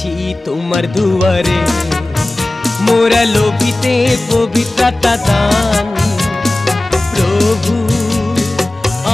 এসেছি তোমার দুয়ারে। মোরা লোভিতে পবিত্রতা দান প্রভু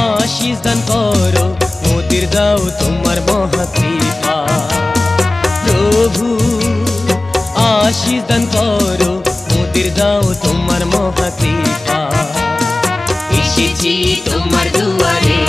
আশিস দান করো, মোদের দাও তোমার মহাকৃপা। প্রভু আশিস দান করো, মোদের দাও তোমার মহাকৃপা। এসেছি তোমার দুয়ারে।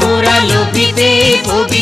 মোরা লোভিতে পবিত্রতা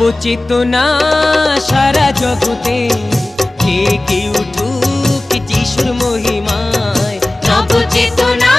নবচেতনা সারা জগতে জেগে উঠুক যিশুর মহিমায়। নবচেতনা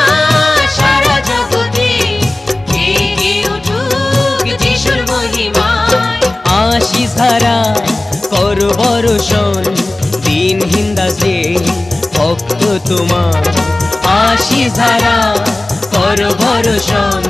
সারা জগতে জেগে উঠুক যিশুর মহিমায়। আশিস ধারা কর বরষণ দিন হিন্দাসে ভক্ত তোমার। আশিস ধারা কর বরষণ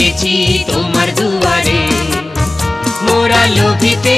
এসেছি তোমার দুয়ারে। মোরা লোভিতে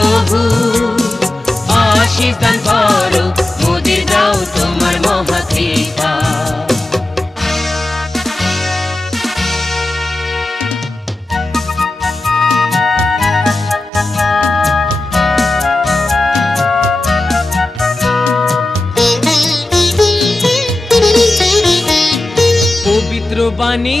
বাণী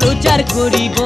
প্রচার করিব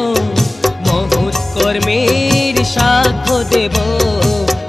মহৎ কর্মের সাক্ষ্য দেব।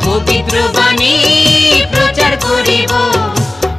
পবিত্র বাণী প্রচার করিব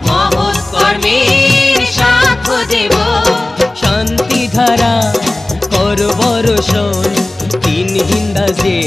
মহৎ কর্মের সাক্ষ্য দেব। শান্তি ধারা কর বরষণ তিন হিন্দাজে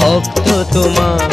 ভক্ত তোমার।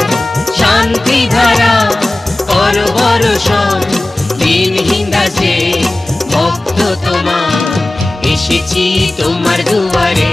শান্তি ধারা কর বরষণ তিন হিন্দাজে ভক্ত তোমার। এসেছি তোমার দুয়ারে।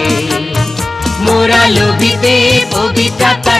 মোরা লোভিতে পবিত্রতা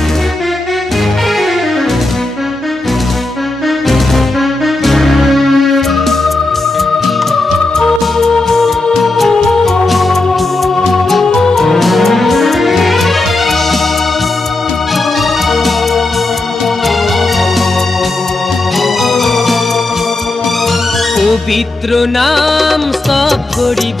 পবিত্র নাম সব করিব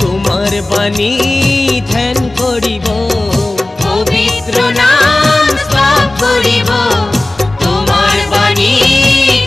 তোমার বাণী ধ্যান করিব। পবিত্র নাম সব করিব তোমার বাণী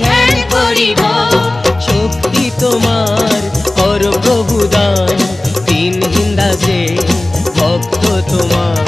ধ্যান করিব। শক্তি তোমার কর প্রভু দান তিন হিন্দাজে ভক্ত তোমার।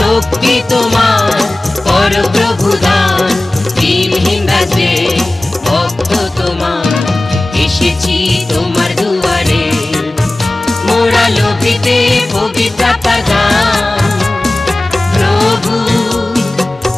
শক্তি তোমার কর প্রভু দান তিন হিন্দাজে তোমার দুয়ারে, মোরা লোভিতে পবিত্রা প্রদান। প্রভু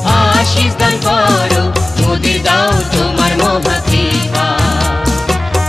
আশিস দান করো, মোদের দাও তোমার মহাকৃপা।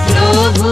প্রভু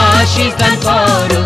আশিস দান করো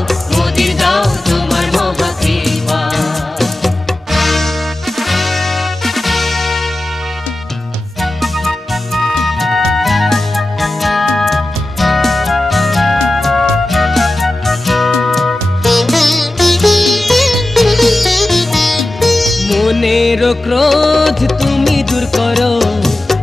মনের ক্রোধ তুমি দূর করো।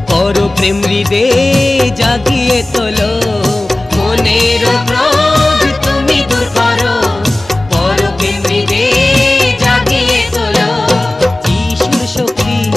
পর প্রেম হৃদে জাগিয়ে তোলো। মনের ক্রোধ তুমি দূর করো। পর প্রেম হৃদে জাগিয়ে তোলো। ঈশ্বর শক্তি,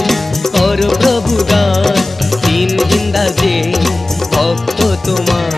করো প্রভু গান। দিন হিন্দাজে ভক্ত তোমার।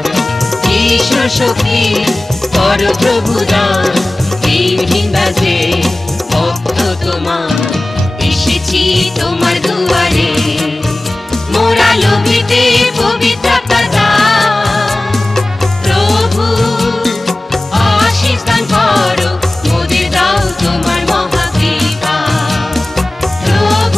ঈশ্বর শক্তি, করো প্রভু গান। দিন হিন্দাজে ভক্ত তোমার। এসেছি তোমার দুয়ারে। মোরা লোভিতে পবিত্র